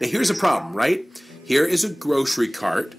Now, here's a problem, right? Here is a grocery cart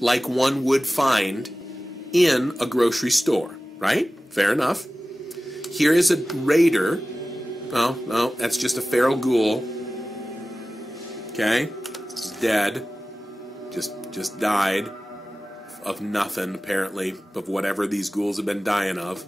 like one would find in a grocery store, right? Fair enough. Here is a raider. Oh, no, that's just a feral ghoul. Okay? Dead. Just just died of nothing, apparently, of whatever these ghouls have been dying of.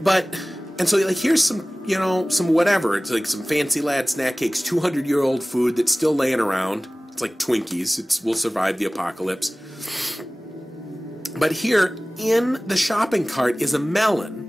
But and so like here's some you know some whatever. It's like some fancy lad snack cakes 200 year old food that's still laying around. It's like twinkies. It's will survive the apocalypse. But here in the shopping cart is a melon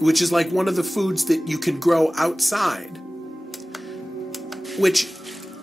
which is like one of the foods that you can grow outside which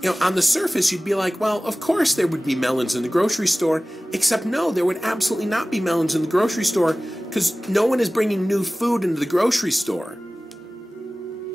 you know, on the surface, you'd be like, well, of course there would be melons in the grocery store, except no, there would absolutely not be melons in the grocery store because no one is bringing new food into the grocery store.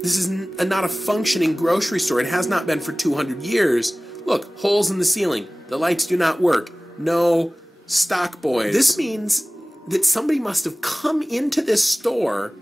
This is a, not a functioning grocery store. It has not been for 200 years. Look, holes in the ceiling. The lights do not work. No stock boys. This means that somebody must have come into this store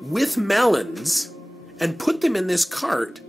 with melons and put them in this cart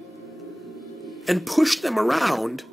and push them around.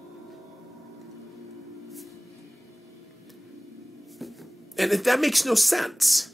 And if that makes no sense.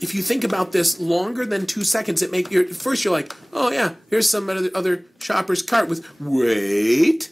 If you think about this longer than two seconds, it make your first you're like, oh yeah, here's some other, other shopper's cart with wait.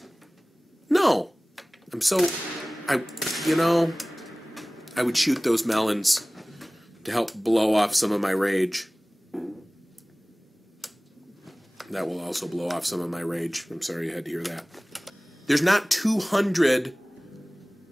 No. I'm so I you know I would shoot those melons to help blow off some of my rage. That will also blow off some of my rage. I'm sorry you had to hear that. There's not 200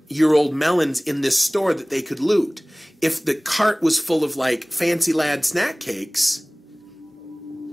year old melons in this store that they could loot. If the cart was full of like fancy lad snack cakes,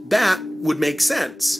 that would make sense.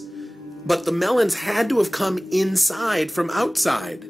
But the melons had to have come inside from outside.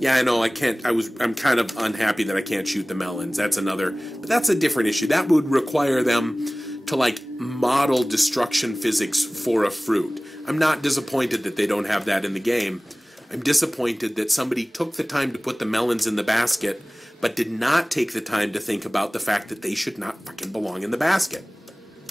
Yeah, I know I can't I was I'm kind of unhappy that I can't shoot the melons. That's another but that's a different issue. That would require them to like model destruction physics for a fruit. I'm not disappointed that they don't have that in the game. I'm disappointed that somebody took the time to put the melons in the basket, but did not take the time to think about the fact that they should not fucking belong in the basket.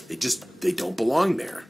They just they don't belong there.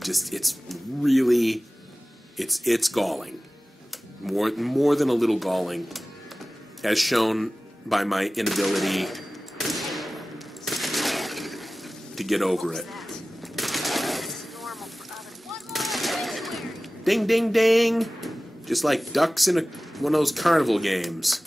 Just it's really it's it's galling. More more than a little galling as shown by my inability to get over it. Ding, ding, ding! Just like ducks in a, one of those carnival games.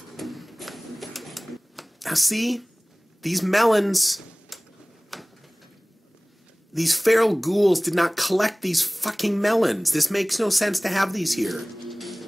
Now, see? These melons. These feral ghouls did not collect these fucking melons. This makes no sense to have these here.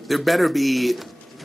There better be,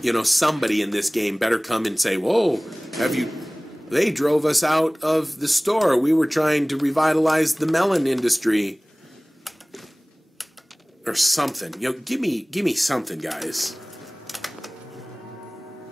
you know, somebody in this game better come and say, Whoa, have you they drove us out of the store. We were trying to revitalize the melon industry. Or something. You know, give me give me something, guys.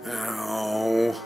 Ow.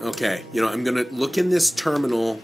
Okay, you know, I'm gonna look in this terminal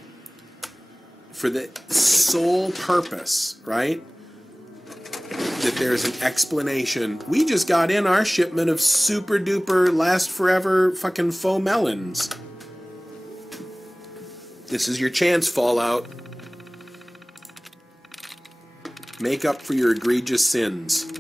for the sole purpose, right? That there's an explanation. We just got in our shipment of super duper last forever fucking faux melons. This is your chance, Fallout. Make up for your egregious sins.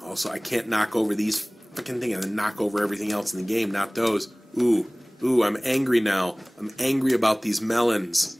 Also, I can't knock over these fucking things. I knock over everything else in the game, not those. Ooh, ooh, I'm angry now. I'm angry about these melons.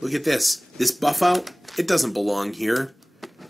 Look at this. This Buffout, it doesn't belong here.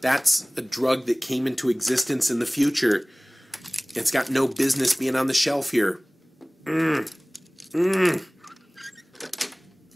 That's a drug that came into existence in the future it's got no business being on the shelf here. Mmm. Mmm.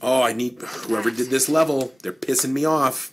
Oh, I need whoever did this level. They're pissing me off.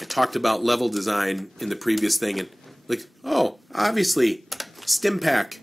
I talked about level design in the previous thing, and like, oh, obviously, Stimpak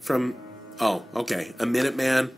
from. Oh, okay, a Minuteman.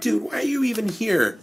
Dude, why are you even here?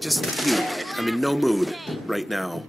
Just, dude, I'm in no mood right now.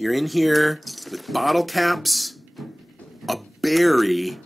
You're in here with bottle caps, a berry,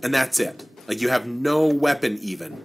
and that's it. Like you have no weapon even.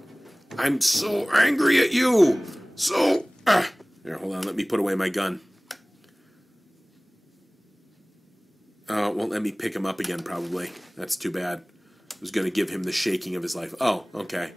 I'm so angry at you. So, ah. here, hold on. Let me put away my gun. Uh, won't let me pick him up again, probably. That's too bad. I was going to give him the shaking of his life. Oh, okay.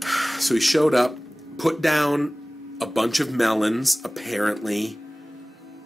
So he showed up, put down a bunch of melons, apparently,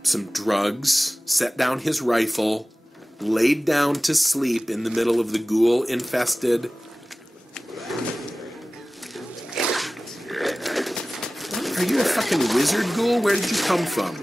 some drugs, set down his rifle, laid down to sleep in the middle of the ghoul infested. Are you a fucking wizard ghoul? Where did you come from?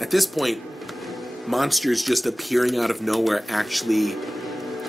At this point, monsters just appearing out of nowhere actually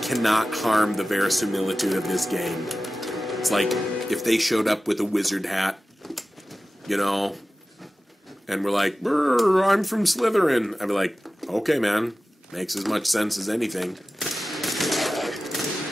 cannot harm the verisimilitude of this game. It's like if they showed up with a wizard hat, you know, and we're like, I'm from Slytherin. I'd be like, okay, man. Makes as much sense as anything.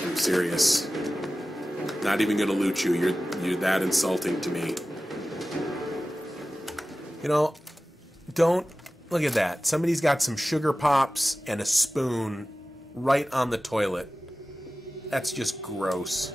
I'm serious. Not even gonna loot you. You're you're that insulting to me. You know, don't look at that. Somebody's got some sugar pops and a spoon right on the toilet. That's just gross.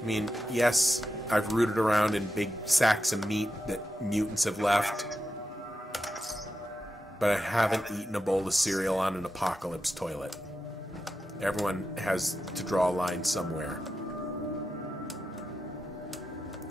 I mean, yes, I've rooted around in big sacks of meat that mutants have left, but I haven't eaten a bowl of cereal on an apocalypse toilet. Everyone has to draw a line somewhere.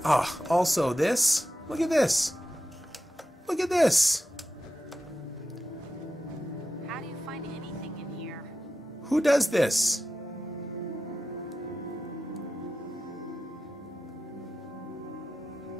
Ah, oh, also this. Look at this. Look at this. How do you find anything in here? Who does this?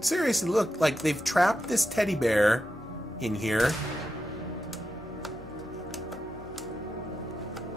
Seriously, look, like they've trapped this teddy bear in here.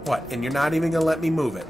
What? And you're not even gonna let me move it?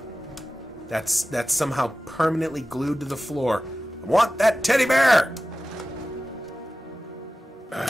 That's that's somehow permanently glued to the floor. I want that teddy bear!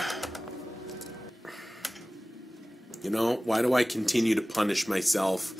You know, why do I continue to punish myself?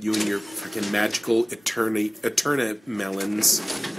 You and your fucking magical eternity, eterna melons.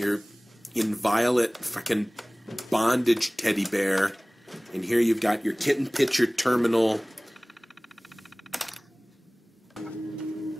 Your inviolate fucking bondage teddy bear. And here you've got your kitten pitcher terminal.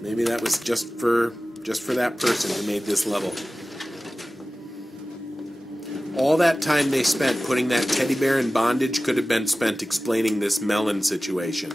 Maybe that was just for just for that person who made this level. All that time they spent putting that teddy bear in bondage could have been spent explaining this melon situation.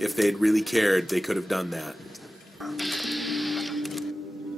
If they'd really cared, they could have done that.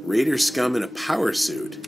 Raider scum in a power suit.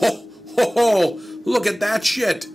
Ho, ho, ho! Look at that shit!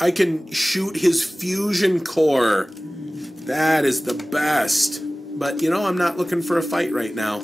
I can shoot his fusion core. That is the best. But you know, I'm not looking for a fight right now.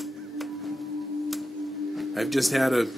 I've just had a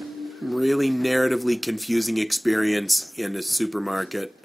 really narratively confusing experience in a supermarket.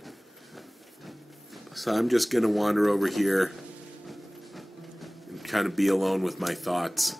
So I'm just going to wander over here and kind of be alone with my thoughts.